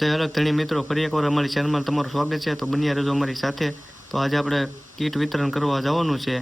જય અલગ ધણી મિત્રો, ફરી એકવાર અમારી ચેનલમાં તમારું સ્વાગત છે. તો બન્યા રહેજો અમારી સાથે. તો આજે આપણે કીટ વિતરણ કરવા જવાનું છે.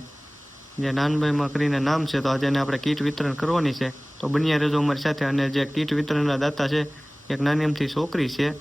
જે નાનભાઈમાં કરીને નામ છે, તો આજે એને આપણે કીટ વિતરણ કરવાની છે. તો બન્યા રહેજો અમારી સાથે. અને જે કીટ વિતરણના દાતા છે, એક નાની એમથી છોકરી છે.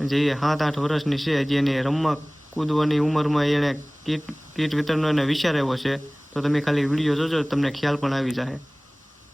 જે સાત આઠ વર્ષની છે, હજી એની રમવા કૂદવાની ઉંમરમાં એણે કીટ કીટ વિતરણનો એને વિચાર આવ્યો છે. તો તમે ખાલી વીડિયો જોજો, તમને ખ્યાલ પણ આવી જાય.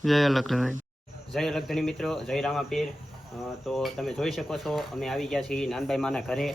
જય અલગ જય લગધણી મિત્રો, જય રામાપીર. તો તમે જોઈ શકો છો, અમે આવી ગયા છીએ નાનભાઈ માના ઘરે.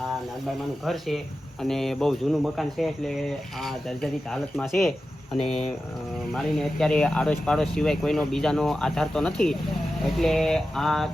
આ નાનભાઈ માનું ઘર છે અને બહુ જૂનું મકાન છે એટલે આ જર્જરિત હાલતમાં છે. અને મારીને અત્યારે આડોશ પાડોશ સિવાય કોઈનો બીજાનો આધાર તો નથી. એટલે આ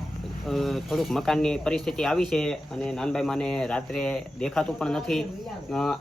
થોડુંક મકાનની પરિસ્થિતિ આવી છે અને નાનભાઈ માને રાત્રે દેખાતું પણ નથી.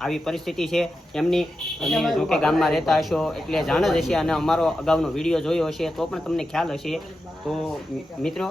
આવી પરિસ્થિતિ છે. એમની અને જો કે ગામમાં રહેતા હશો એટલે જાણ જ હશે અને અમારો અગાઉનો વીડિયો જોયો હશે તો પણ તમને ખ્યાલ હશે. તો મિત્રો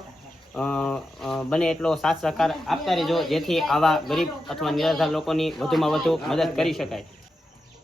બને એટલો સાથ સહકાર આપતા રહેજો, જેથી આવા ગરીબ અથવા નિરાધાર લોકોની વધુમાં વધુ મદદ કરી શકાય.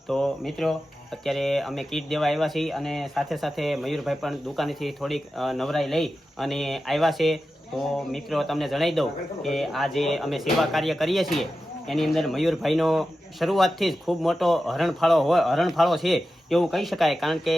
તો મિત્રો, અત્યારે અમે કીટ દેવા આવ્યા છીએ અને સાથે સાથે મયુરભાઈ પણ દુકાનેથી થોડીક નવરાઈ લઈ અને આવ્યા છે. તો મિત્રો, તમને જણાવી દઉં કે આ જે અમે સેવા કાર્ય કરીએ છીએ, એની અંદર મયુરભાઈનો શરૂઆતથી જ ખૂબ મોટો હરણફાળો હોય હરણફાળો છે એવું કહી શકાય. કારણ કે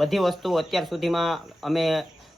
બધી વસ્તુ અત્યાર સુધીમાં અમે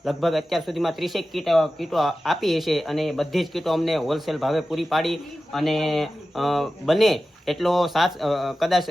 લગભગ અત્યાર સુધીમાં ત્રીસેક કીટ કીટો આપી હશે અને બધી જ કીટો અમને હોલસેલ ભાવે પૂરી પાડી અને બને એટલો સાથ કદાચ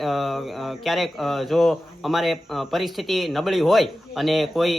ક્યારેક જો અમારે પરિસ્થિતિ નબળી હોય અને કોઈ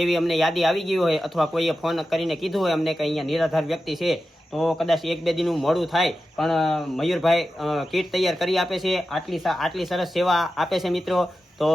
એવી અમને યાદી આવી ગઈ હોય અથવા કોઈએ ફોન કરીને કીધું હોય અમને કે અહીંયા નિરાધાર વ્યક્તિ છે, તો કદાચ એક બે દિનનું મોડું થાય. પણ મયુરભાઈ કીટ તૈયાર કરી આપે છે, આટલી આટલી સરસ સેવા આપે છે મિત્રો, તો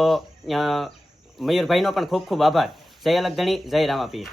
મયુરભાઈનો પણ ખૂબ ખૂબ આભાર. જય અલગધણી જય રામાપીર.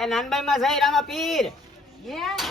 એ નાનભાઈ માં જય રામાપીર.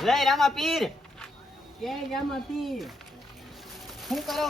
જય રામાપીર. શું કરો?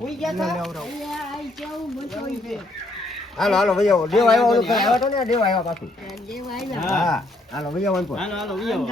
હુઈ ગયા તા? હાલો હાલો ભાઈ આવો દેવ આવ્યો ઓલું આવ્યો તો ને દેવ આવ્યો પાછું. હા હાલો ભાઈ આવો હાલો આવો.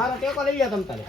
મારો. ટેકો લઈ જાઓ તમ તારે.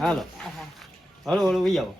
હાલો. હળો હળો આવો.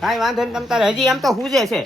કાંઈ વાંધો નહીં તારે હજી એમ તો હુજે છે.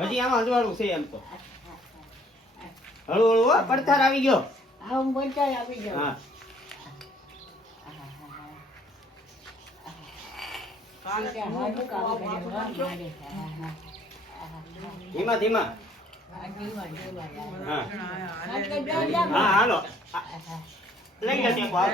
હજી આમ હજવાળું છે એમ તો. હળુ હળુ હો પડથાર આવી ગયો. હા. ધીમા ધીમા. હા હા હાલો લઈ લે ટેકો હાલો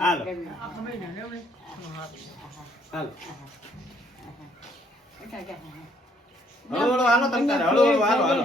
હાલો. હાલો. હળુ હળુ હાલો તમ તારે. હળુ હળુ હાલો હાલો.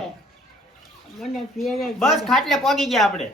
બસ ખાટલે પોગી ગયા આપણે.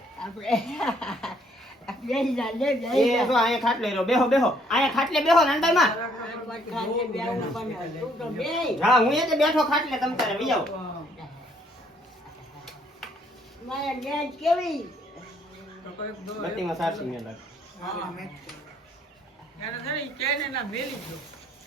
એ જો અહીંયા ખાટલે બેહો બેહો. અહીંયા ખાટલે બેહો નાનભાઈ માં હા હું એ બેઠો ખાટલે તમ તારે વઈ આવો. બત્તીમાં સારસી મેં લાગે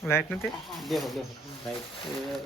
લાઈટ નથી દેખો દેખો લાઈટ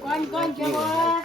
કોણ કોણ છે?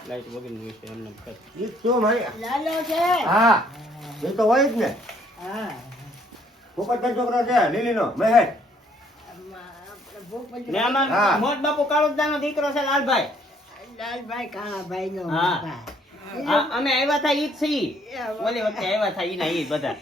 લાઈટ વગરનું છે એમને ઈ તો મારી. લાલો છે. હા એ તો હોય જ ને. હા. પોપટભાઈ છોકરો છે લીલીનો મહેશ ને અમાર મોટ બાપુ કાળુદાનો દીકરો છે લાલભાઈ. લાલભાઈ કાળાભાઈ નો અમે આવ્યા હતા ઈ જ ઓલી વખતે આવ્યા હતા ઈ ના ઈ બધા.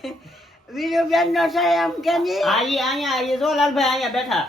વીરુબેન નો છે એમ કે ની? આ ઈ અહીંયા ઈ જો લાલભાઈ અહીંયા બેઠા.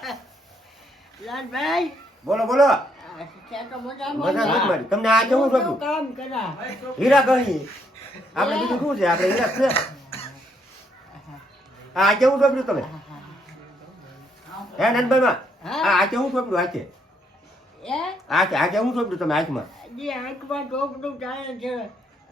લાલભાઈ? બોલો બોલો. આ છે તો મોટા બધા મોટા દૂધ મારી તમને આ કેવું કેવું કામ કરા? હીરા ગણી. આપણે બીજું શું છે? આપણે હીરા છે. આ કેવું સોંપ્યું તમે હે નંદભાઈ માં હા. આ કેવું સોંપ્યું હાથે? એ આ આ કેવું સોંપ્યું તમે આંખમાં જે આંખમાં ટોપડું થાય છે.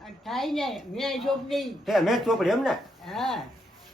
આ થાય ને મેં ચોપડી તે મેં જ ચોપડી એમ ને? હા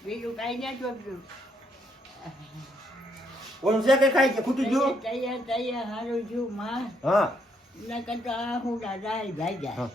બીજું કઈ ના ચોપડું ઓલું છે કે ખાય છે? ખૂટી ગયું? તૈયાર તૈયાર હારું છું માં. હા. નકર તો આ હું જાય. હા.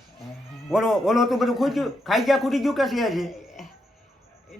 ઓલો ઓલો તું બધું ખૂટ્યું ખાઈ ગયા ખૂટી ગયું કે છે હજી?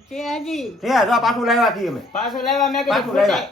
તે હજી. તે પાછું લાવ્યા છીએ અમે. પાછું લેવા મેં પાછું લેવા.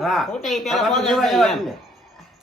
હા. ખૂટે પેલા પાછું દેવા આવ્યા એમ.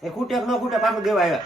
એ ખૂટે કે ન ખૂટે પાછું દેવા આવ્યા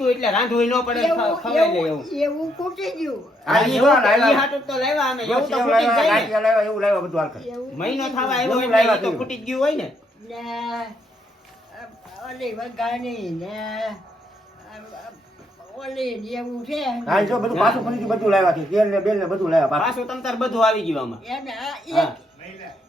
એટલે રાંધવું ન પડે ખવાય લે એવું એવું. એવું ખૂટી ગયું. આ ઈ જો એવું તો- લાવ્યા. ઈ તો લાવ્યા અમે. એવું તો ખૂટી જાય લાવ્યા, એવું લાવ્યા બધું હાલ મહિનો થવા આવ્યો એટલે તો ખૂટી ગયું હોય ને. ઓલી ઓલી એવું છે. હા, જો બધું પાછું બધું લાવ્યા છે. તેલ ને બેલ ને બધું લાવ્યા પાછું. તમતાર તમ તાર બધું આવી ગયું આમાં. એને એક.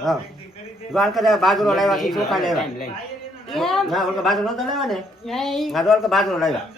હા. જો બાજરો લાવ્યા છે, ચોખા લાવ્યા. ના, ઓલો બાજરો નહોતા લાવ્યા ને? તો હાલ બાજરો લાવ્યા.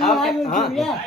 હા, હા.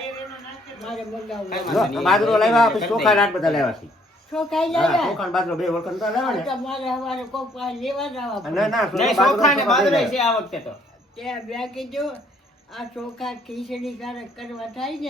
બાજરો લાવ્યા, પછી ચોખા રાત બધા લાવ્યા છે. હા,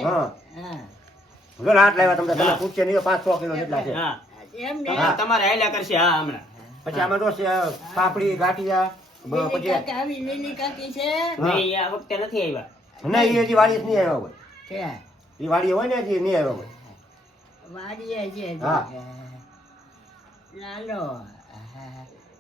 હા. હા પાંચ છ કિલો જેટલા છે. હા એમ ને? તમારે તમારે હાલ્યા કરશે હા હમણાં. પછી આમાં જો છે, પાપડી ગાંઠિયા બ- લીલી પછી કાકી આવી લીલી કાકી છે. હા. નહીં, આ વખતે નથી આવ્યા. નહીં, એ હજી વાડી જ નહીં આવ્યા હોય. છે. એ વાડી હોય ને હજી નહીં આવ્યા હોય. વાડીએ છે. હા. લાલો.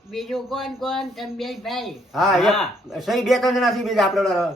બીજું કોણ કોણ? તમે બે ભાઈ. હા હા. સહી બે ત્રણ જણા છે બીજા આપણે ઓલા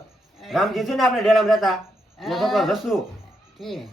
રામજી છે ને આપણે ડેરામાં રહેતા. એનો છોકરો રસુ છે.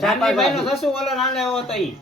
ચાર પાંચ સસુ ઓલો નાનો એવો હતો ઈ.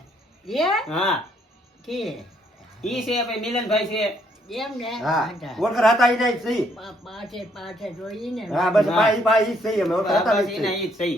એ હા. છે ઈ છે ભાઈ મિલનભાઈ છે. એમ ને હા. હતા. ઓળખર ઈ નહીં સહી. પાછે પાછે જોઈને હા બસ હા. પાઈ પાઈ ઈ જ સહી અમે. ઓળખર હતા ઈ જ ઈ સહી.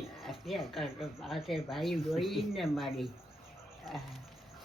પાછે ભાઈ જોઈને મારી.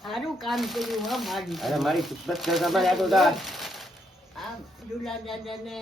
સારું કામ કર્યું હો મારી. અરે મારી પુસ્તક છે તમારે આ તો દા- આ દુલા દાદાને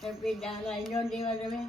સફી દાદા એનો દેવા તમે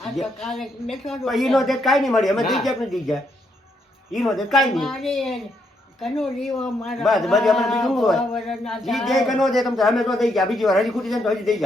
આ તો કાલે બેઠો ઈનો તે કાંઈ નહીં મળી. અમે દઈ ગયા કે દઈ ગયા ઈનો કાંઈ નહીં. કનો રીવો મારા બસ બધી અમે બીજું હોય. ઈ દે કે નો દે તમે અમે તો દઈ ગયા બીજી વાર હજી ખૂટી જાય ને તો હજી દઈ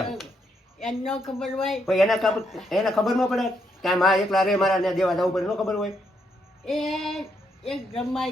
એમ ન ખબર હોય. પછી એને ખબર એને ખબર ન પડે કે એકલા રે મારા ને દેવા જવું પડે ન ખબર હોય. એ એક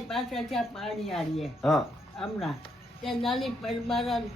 પાછા છે પાણી આવીએ હા. હમણાં. તે નાની પરમારા ને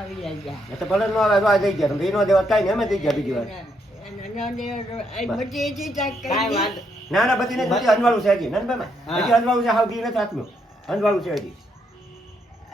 આવી ગયા તો ભલે ન આવે તો આ દઈ ગયા. તમે ઈનો દેવા કાંઈ ને અમે દઈ ગયા બીજી વાર. એને ન ના ના બધી નથી અંજવાળું છે હજી. નંદભાઈ હજી અંજવાળું છે હાવ દી નથી હાથનું અંજવાળું છે હજી.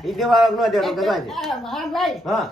એ દેવા ન દે તો દગા છે. હા,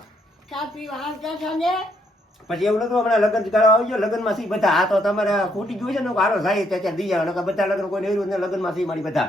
પછી એવું નતું હમણાં લગ્ન કરવા આવજો લગ્નમાં સી બધા. આ તો તમારે ખોટી જોઈ છે ને હારો જાય ત્યાં ત્યાં દઈ આવે બધા લગ્ન કોઈ નહીં ને લગ્નમાં સી મારી બધા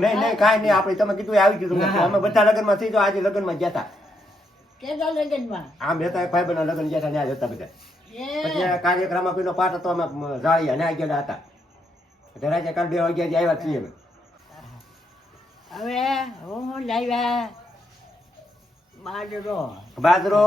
નહીં નહીં કાંઈ નહીં આપણે તમે કીધું આવી ગયું અમે બધા લગ્નમાં સી તો આજે લગ્નમાં ગયા હતા લગનમાં? આમ રહેતા એક ભાઈ બના લગ્ન ગયા હતા ત્યાં જતા બધા. પછી એક રામાપીરનો પાઠ હતો અમે જાળી અને આ ગયેલા હતા. ધરાજે કાલ બે વાગ્યા આવ્યા છીએ અમે. હવે હું લાવ્યા? બાજરો. બાજરો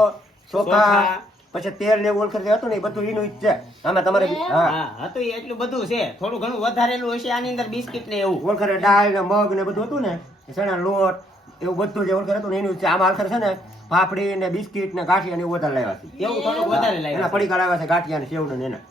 ચોખા. પછી તેલ ને એવું કરી હતું ને બધું એનું જ છે. અમે તમારે હા. હા હતું એટલું બધું છે. થોડું ઘણું વધારેલું હશે આની અંદર બિસ્કિટ ને એવું. ઓળખરે દાળ ને મગ ને બધું હતું ને ચણા લોટ એવું બધું જે ઓળખર હતું ને એનું છે. આમાં આખર છે ને પાપડી ને બિસ્કિટ ને ગાંઠિયા ને એવું વધારે લાવ્યા છે. એવું થોડું વધારે એના લાવ્યા પડીકા લાવ્યા છે ગાંઠિયા ને સેવ ને એના.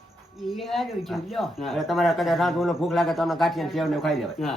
તમારે કદાચ રાત ભૂખ લાગે તો અમે ગાંઠિયા ને સેવ ને ખાઈ લેવાય.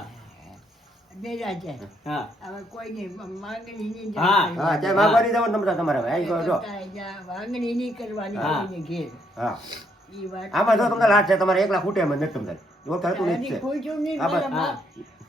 આમાં જો તમને લાટ છે તમારે એકલા ખૂટે એમ નથી તમને.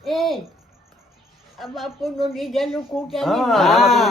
એ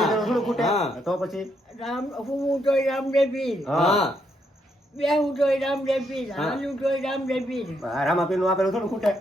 લીધેલું તો. તો પછી? રામ હું તોય રામદેવ બે હું. તોય રામદેવ. હાલું તોય રામાપીરનું આપેલું થોડું ખૂટે.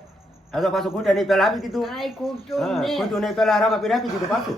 આ તો પાછું ખૂટે નહીં પેલા આપી દીધું. કાંઈ ખૂટતું હા નહીં. ખૂટ્યું નહીં પેલા રામાપીર આપી દીધું પાછું.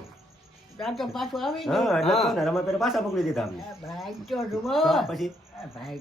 ત્યાં તો પાછું આવી હા એટલે તો ને રમાપીરે પાછા પકડી દીધા અમને. ભાઈ તો જુઓ. પછી? ભાઈ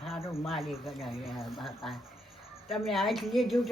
સારું બાપા. તમે લીધું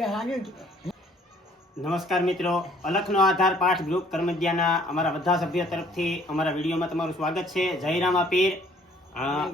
નમસ્કાર મિત્રો. અલખનો આધાર પાઠ ગ્રુપ કરમજિયાના અમારા બધા સભ્યો તરફથી અમારા વિડીયોમાં તમારું સ્વાગત છે. જયરામા પીર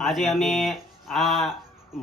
આજે અમે આ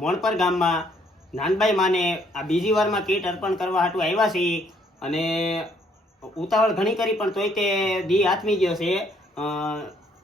મોણપર ગામમાં નાનભાઈ માને આ બીજી વારમાં કીટ અર્પણ કરવા હાટુ આવ્યા છે અને ઉતાવળ ઘણી કરી પણ તોય તે દી આથમી ગયો છે.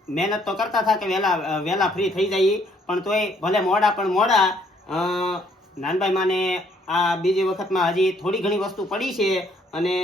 મહેનત તો કરતા હતા કે વહેલા વહેલા ફ્રી થઈ જાય, પણ તોય ભલે મોડા પણ મોડા નાનભાઈ માને આ બીજી વખતમાં હજી થોડી ઘણી વસ્તુ પડી છે અને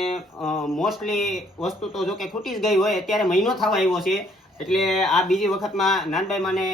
મોસ્ટલી વસ્તુ તો જો કે ખૂટી જ ગઈ હોય, અત્યારે મહિનો થવા આવ્યો છે. એટલે આ બીજી વખતમાં નાનભાઈ માને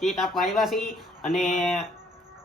કીટ આપવા આવ્યા છે અને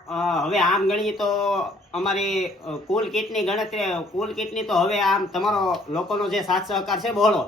હવે આમ ગણીએ તો અમારી કુલ કીટની ગણતરી કુલ કીટની તો હવે આમ તમારો લોકોનો જે સાથ સહકાર છે બહોળો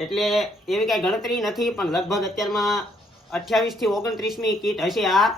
એટલે એવી કાંઈ ગણતરી નથી, પણ લગભગ અત્યારમાં અઠ્યાવીસથી ઓગણત્રીસમી કીટ હશે આ.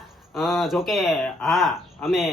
જોકે હા, અમે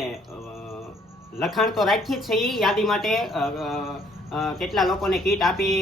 લખાણ તો રાખી જ છે યાદી માટે કેટલા લોકોને કીટ આપી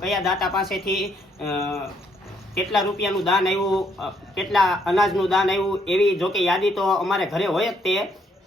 કયા દાતા પાસેથી કેટલા રૂપિયાનું દાન આવ્યું કેટલા અનાજનું દાન આવ્યું, એવી જો કે યાદી તો અમારે ઘરે હોય જ તે.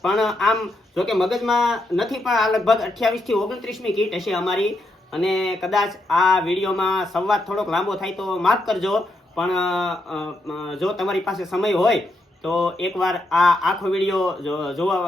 પણ આમ, જો કે મગજમાં નથી, પણ આ લગભગ અઠ્યાવીસથી ઓગણત્રીસમી કીટ હશે અમારી. અને કદાચ આ વિડીયોમાં સંવાદ થોડોક લાંબો થાય તો માફ કરજો. પણ જો તમારી પાસે સમય હોય, તો એકવાર આ આખો વીડિયો જોવા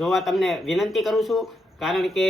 જોવા તમને વિનંતી કરું છું. કારણ કે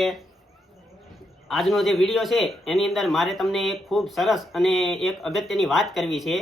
આજનો જે વીડિયો છે, એની અંદર મારે તમને એક ખૂબ સરસ અને એક અગત્યની વાત કરવી છે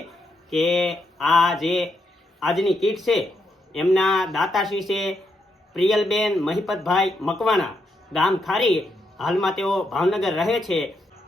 કે આ જે આજની કીટ છે, એમના દાતાશ્રી છે પ્રિયલબેન મહિપતભાઈ મકવાણા. ગામ ખારી, હાલમાં તેઓ ભાવનગર રહે છે.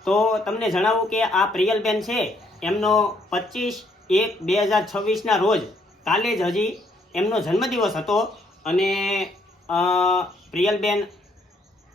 તો તમને જણાવું કે આ પ્રિયલબેન છે, એમનો પચીસ એક બે હજાર છવ્વીસના રોજ, કાલે જ હજી એમનો જન્મદિવસ હતો અને પ્રિયલબેન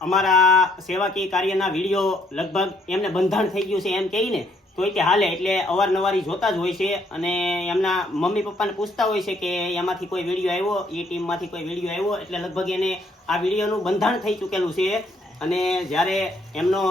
અમારા સેવાકીય કાર્યના વીડિયો લગભગ એમને બંધાણ થઈ ગયું છે એમ કહીને, તોય તે હાલે એટલે અવારનવારી જોતા જ હોય છે અને એમના મમ્મી પપ્પાને પૂછતા હોય છે કે એમાંથી કોઈ વીડિયો આવ્યો એ ટીમમાંથી કોઈ વીડિયો આવ્યો, એટલે લગભગ એને આ વિડીયોનું બંધાણ થઈ ચૂકેલું છે. અને જ્યારે એમનો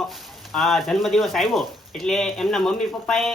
આ જન્મદિવસ આવ્યો, એટલે એમના મમ્મી પપ્પાએ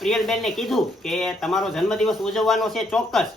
પ્રિયલબેનને કીધું કે તમારો જન્મદિવસ ઉજવવાનો છે ચોક્કસ.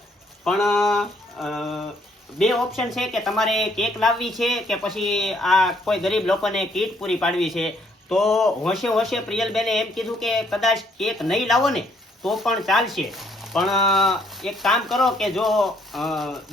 પણ બે ઓપ્શન છે કે તમારે કેક લાવવી છે કે પછી આ કોઈ ગરીબ લોકોને કીટ પૂરી પાડવી છે. તો હોશે હોશે પ્રિયલબેને એમ કીધું કે કદાચ કેક નહીં લાવો ને, તો પણ ચાલશે. પણ એક કામ કરો કે જો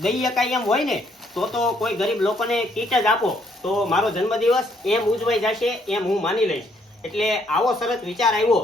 દઈ શકાય એમ હોય ને, તો તો કોઈ ગરીબ લોકોને કીટ જ આપો. તો મારો જન્મદિવસ એમ ઉજવાઈ જશે એમ હું માની લઈશ. એટલે આવો સરસ વિચાર આવ્યો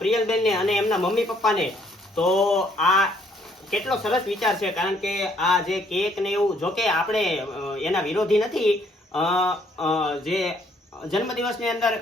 પ્રિયલબેનને અને એમના મમ્મી પપ્પાને. તો આ કેટલો સરસ વિચાર છે, કારણ કે આ જે કેક ને એવું, જો કે આપણે એના વિરોધી નથી જે જન્મદિવસની અંદર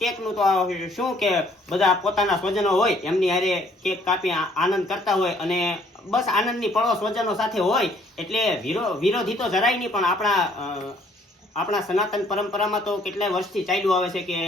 કેકનું તો શું કે બધા પોતાના સ્વજનો હોય, એમની હારે કેક કાપી આનંદ કરતા હોય અને બસ આનંદની પળો સ્વજનો સાથે હોય, એટલે વિરો- વિરોધી તો જરાય નહીં, પણ આપણા આપણા સનાતન પરંપરામાં તો કેટલાય વર્ષથી ચાલ્યું આવે છે કે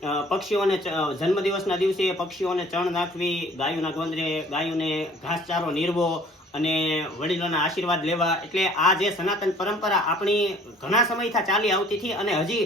પક્ષીઓને જન્મદિવસના દિવસે પક્ષીઓને ચણ નાખવી, ગાયોના ગોંદરે, ગાયોને ઘાસચારો નીરવો અને વડીલોના આશીર્વાદ લેવા. એટલે આ જે સનાતન પરંપરા આપણી ઘણા સમયથી ચાલી આવતી હતી અને હજી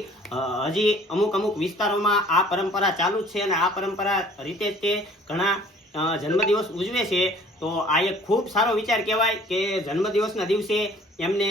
હજી અમુક અમુક વિસ્તારોમાં આ પરંપરા ચાલુ જ છે અને આ પરંપરા રીતે તે ઘણા જન્મદિવસ ઉજવે છે. તો આ એક ખૂબ સારો વિચાર કહેવાય કે જન્મદિવસના દિવસે એમને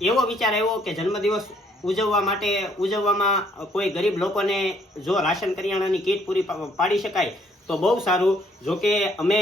એવો વિચાર આવ્યો કે જન્મદિવસ ઉજવવા માટે, ઉજવવામાં કોઈ ગરીબ લોકોને જો રાશન કરિયાણાની કીટ પૂરી પાડી શકાય, તો બહુ સારું. જો કે અમે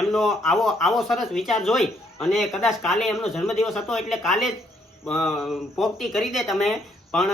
એમનો આવો આવો સરસ વિચાર જોઈ અને કદાચ કાલે એમનો જન્મદિવસ હતો એટલે કાલે જ પોપટી કરી દે તમે. પણ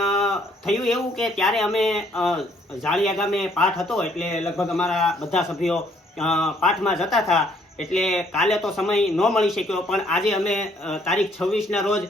થયું એવું કે ત્યારે અમે જાળિયા ગામે પાઠ હતો એટલે લગભગ અમારા બધા સભ્યો પાઠમાં જતા હતા. એટલે કાલે તો સમય ન મળી શક્યો, પણ આજે અમે તારીખ છવ્વીસના રોજ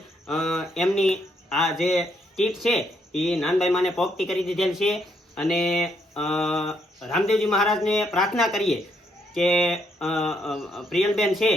એમની આ જે કીટ છે, એ નાનભાઈ માને પોપટી કરી દીધેલ છે અને રામદેવજી મહારાજને પ્રાર્થના કરીએ કે પ્રિયલબેન છે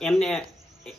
એમને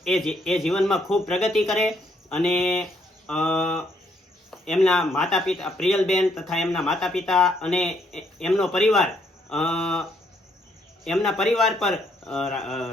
એ એ જીવનમાં ખૂબ પ્રગતિ કરે અને એમના માતા પિતા પ્રિયલબેન તથા એમના માતા પિતા અને એમનો પરિવાર એમના પરિવાર પર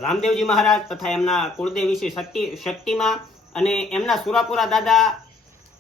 રામદેવજી મહારાજ તથા એમના કુળદેવી શ્રી શક્તિ, શક્તિમાં અને એમના સુરાપુરા દાદા,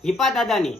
હિપા દાદાની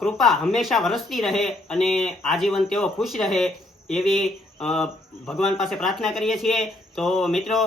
કૃપા હંમેશા વરસતી રહે અને આજીવન તેઓ ખુશ રહે એવી ભગવાન પાસે પ્રાર્થના કરીએ છીએ. તો મિત્રો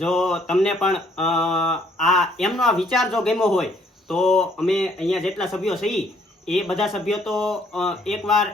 જો તમને પણ આ એમનો આ વિચાર જો ગમ્યો હોય, તો અમે અહીંયા જેટલા સભ્યો છીએ એ બધા સભ્યો તો એકવાર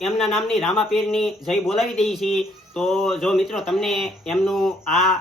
એમના નામની રામાપીરની જય બોલાવી દઈએ છીએ. તો જો મિત્રો તમને એમનું આ,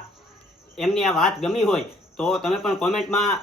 એમની આ વાત ગમી હોય તો તમે પણ કોમેન્ટમાં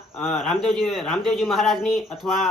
રામદેવજી રામદેવજી મહારાજની અથવા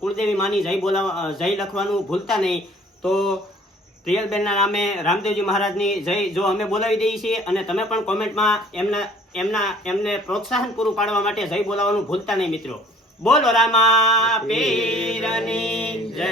કુળદેવી માની જય બોલાવા જય લખવાનું ભૂલતા નહીં. તો પ્રિયલબેનના નામે રામદેવજી મહારાજની જય જો અમે બોલાવી દઈએ છીએ અને તમે પણ કોમેન્ટમાં એમના એમના એમને પ્રોત્સાહન પૂરું પાડવા માટે જય બોલાવવાનું ભૂલતા નહીં મિત્રો. બોલો રામા પીરની જય.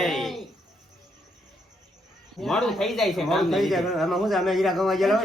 મોડું થઈ જાય છે મોડું થઈ જાય. અમે હું છે? અમે હીરા ગવા દેવો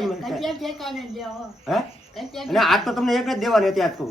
હે? અને આજ તો તમને એક જ દેવાની હતી આજ તો.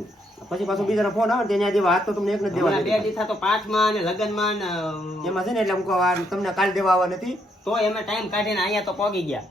પછી પાછું બીજાનો ફોન આવે ત્યાં દેવા આજ તો તમને એક જ દેવાની બે હતી. દીથા તો પાઠમાં અને લગ્નમાં ને, અ, એમાં છે ને એટલે હું કહું તમને કાલ દેવા આવવા નથી. તો એમાં ટાઈમ કાઢીને અહીંયા તો પોગી ગયા.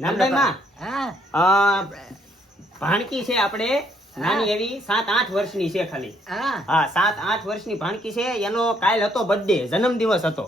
નાનભાઈમાં હા. ભાણકી છે આપણે નાની એવી સાત આઠ વર્ષની છે ખાલી. હા. હા સાત આઠ વર્ષની ભાણકી છે એનો કાલ હતો બર્થડે જન્મ દિવસ હતો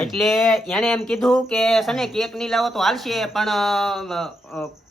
એટલે એને એમ કીધું કે સને કેક નહીં લાવો તો હાલશે પણ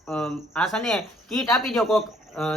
અ, અ, અ, આ સને કીટ આપી દો કોક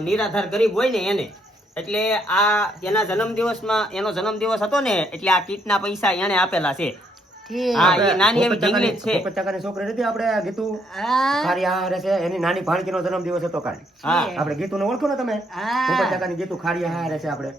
નિરાધાર ગરીબ હોય ને એને. એટલે આ એના જન્મદિવસમાં એનો જન્મદિવસ હતો ને એટલે આ કીટના પૈસા એને આપેલા છે. ઠીક. હા એ નાની એવી ઢીંગલી છે. છોકરી નથી આપણે ગીતુ? છે એની નાની ભાણકીનો જન્મદિવસ હતો કાલે. હા. આપણે ગીતુને ઓળખો ને તમે? હા. પોપટ કાકાની ગીતુ હારે છે આપણે.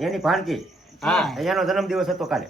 એની ભાણકી. હા. એનો જન્મદિવસ હતો કાલે.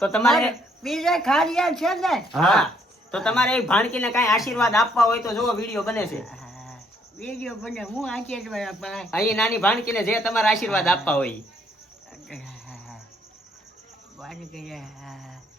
તો તમારે બીજા ખારિયા છે ને. હા. તો તમારે એ ભાણકીને કાંઈ આશીર્વાદ આપવા હોય તો જુઓ વીડિયો બને છે. વીડિયો બને હું આશીર્વાદ આપવા અહીં નાની ભાણકીને જે તમારે આશીર્વાદ આપવા હોય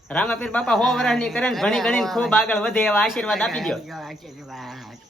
રામાપીર બાપા હો વરાહની કરે ને ભણી ગણીને ખૂબ આગળ વધે એવા આશીર્વાદ આપી દો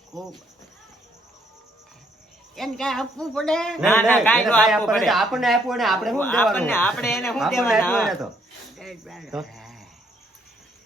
ખૂબ. એને કઈ આપવું પડે? ના, ના, કાંઈ એને આપવું પડે. આપણને આપ્યું ને આપણે શું આપણને આપણે એને શું દેવાના? તો.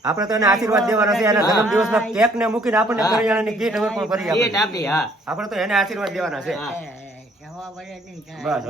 આપણે તો એને આશીર્વાદ દેવાના છે એના જન્મદિવસમાં કેક ને મૂકીને આપણને કરિયાણાની કીટ હવે પણ ભરી આપી. હા. આપણે તો એને આશીર્વાદ દેવાના છે. પડે બસ,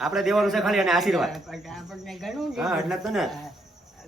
આપણે દેવાનું છે ખાલી એને આશીર્વાદ. પણ આપણને ઘણું હા એટલે તો ને.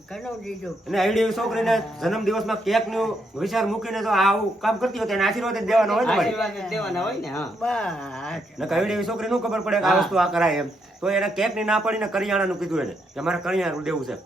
ઘણું દીધું અને આઈડી એવી છોકરીને જન્મદિવસમાં કેકનું વિચાર મૂકીને તો આવું કામ કરતી હોય તો એને આશીર્વાદ જ દેવાનો હોય ને આશીર્વાદ દેવાના હોય ને હા. બસ. આઈડી છોકરી નું ખબર પડે કે આ વસ્તુ આ કરાય એમ. તો એને કેકની ના પડીને કરિયાણાનું કીધું એને કે મારે કરિયાણું દેવું છે.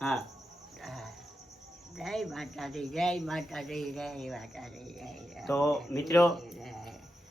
હા. જય માતાજી જય માતાજી જય માતાજી જય તો મિત્રો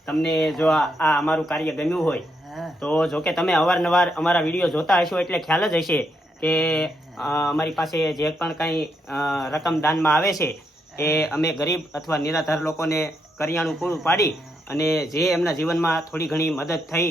તમને જો આ આ અમારું કાર્ય ગમ્યું હોય તો જો કે તમે અવારનવાર અમારા વીડિયો જોતા હશો એટલે ખ્યાલ જ હશે કે અમારી પાસે જે પણ કંઈ રકમ દાનમાં આવે છે એ અમે ગરીબ અથવા નિરાધાર લોકોને કરિયાણું પૂરું પાડી અને જે એમના જીવનમાં થોડી ઘણી મદદ થઈ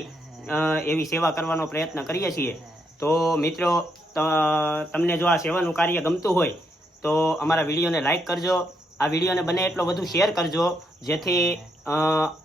એવી સેવા કરવાનો પ્રયત્ન કરીએ છીએ. તો મિત્રો તમને જો આ સેવાનું કાર્ય ગમતું હોય તો અમારા વિડીયોને લાઈક કરજો. આ વિડીયોને બને એટલો વધુ શેર કરજો, જેથી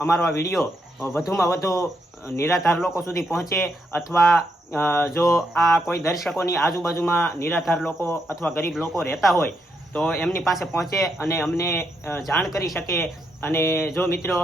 અમારો આ વીડિયો વધુમાં વધુ નિરાધાર લોકો સુધી પહોંચે અથવા જો આ કોઈ દર્શકોની આજુબાજુમાં નિરાધાર લોકો અથવા ગરીબ લોકો રહેતા હોય, તો એમની પાસે પહોંચે અને અમને જાણ કરી શકે. અને જો મિત્રો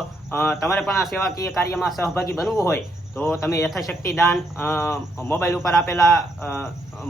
તમારે પણ આ સેવાકીય કાર્યમાં સહભાગી બનવું હોય તો તમે યથાશક્તિ દાન મોબાઈલ ઉપર આપેલા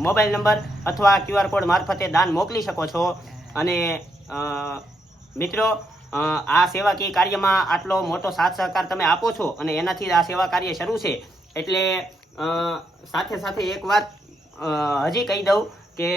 મોબાઈલ નંબર અથવા ક્યુઆર કોડ મારફતે દાન મોકલી શકો છો. અને મિત્રો આ સેવાકીય કાર્યમાં આટલો મોટો સાથ સહકાર તમે આપો છો અને એનાથી આ સેવા કાર્ય શરૂ છે. એટલે સાથે સાથે એક વાત હજી કહી દઉં કે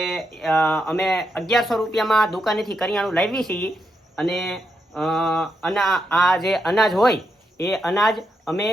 અમે અગિયારસો રૂપિયામાં દુકાનેથી કરિયાણું લાવીએ છીએ અને અના, આ જે અનાજ હોય, એ અનાજ અમે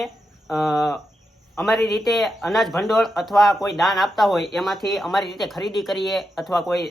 અમારી રીતે અનાજ ભંડોળ અથવા કોઈ દાન આપતા હોય, એમાંથી અમારી રીતે ખરીદી કરીએ અથવા કોઈ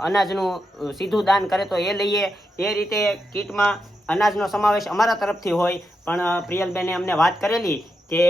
અનાજનું સીધું દાન કરે તો એ લઈએ. એ રીતે કીટમાં અનાજનો સમાવેશ અમારા તરફથી હોય. પણ પ્રિયલબેને અમને વાત કરેલી કે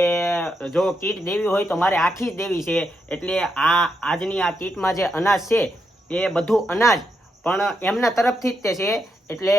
જો કીટ દેવી હોય તો મારે આખી જ દેવી છે. એટલે આ, આજની આ કીટમાં જે અનાજ છે, એ બધું અનાજ. પણ, એમના તરફથી જ તે છે એટલે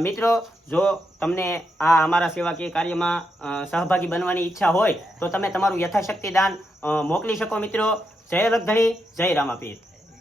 મિત્રો જો તમને આ અમારા સેવાકીય કાર્યમાં સહભાગી બનવાની ઈચ્છા હોય તો તમે તમારું યથાશક્તિ દાન મોકલી શકો મિત્રો. જય લગધણી જય રામાપીર.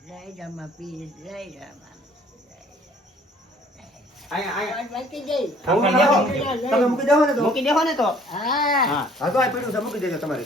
જય રામા પીર જય રામા મૂકી દેવો. તમે મૂકી દેવો ને તો મૂકી દેવો ને તો. હા. હા. હા. તો આ પીડ્યું છે મૂકી દેજો તમારે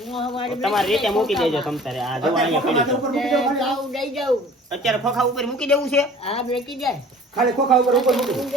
તમારી રીતે મૂકી દેજો તમ તારે. આ જો અહીંયા પડી ખોખા ઉપર મૂકી દેવો ખાલી. જાઉં દઈ જાઉં અત્યારે ખોખા ઉપર મૂકી દેવું છે? આ મૂકી જાય ખાલી ખોખા ઉપર ઉપર મૂકી દો. હું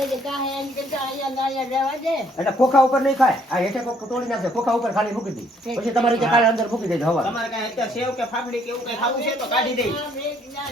એમ કરતા અહીંયા ને રહેવા દે. એટલે ખોખા ઉપર નહીં ખાય. આ હેઠે કોક તોડી નાખે ખોખા ઉપર ખાલી મૂકી દે. પછી તમારી રીતે કાલે અંદર મૂકી દેજો હવા તમારે કઈ અત્યારે સેવ કે ફાફડી કે એવું કઈ ખાવું છે તો કાઢી દે.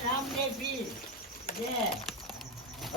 રામ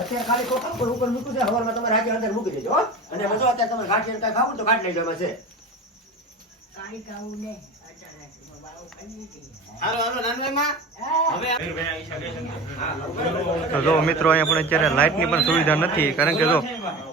અત્યારે ખાલી ખોખા ઉપર ઉપર મૂકી દે હવારમાં તમારે આજે અંદર મૂકી દેજો હો? અને જો અત્યારે તમારે ઘાટી કાંઈ ખાવું તો ગાંઠ લઈ જવામાં છે. તો જો મિત્રો અહીંયા પણ અત્યારે લાઇટની પણ સુવિધા નથી. કારણ કે જો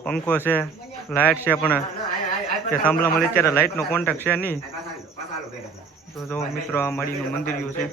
પંખો છે લાઇટ છે પણ તે થાંભલામાં અત્યારે લાઇટનો કોન્ટેક્ટ છે નહીં. તો જો મિત્રો આ મળીનું મંદિર મંદિરિયું છે.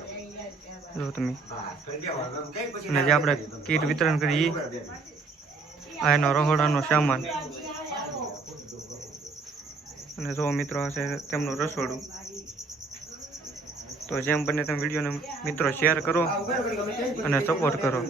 જો તમે. અને જે આપણે કીટ વિતરણ કરીએ આ એનો રહોડાનો સામાન. અને જો મિત્રો છે તેમનું રસોડું. તો જેમ બને તેમ વિડીયોને મિત્રો શેર કરો અને સપોર્ટ કરો.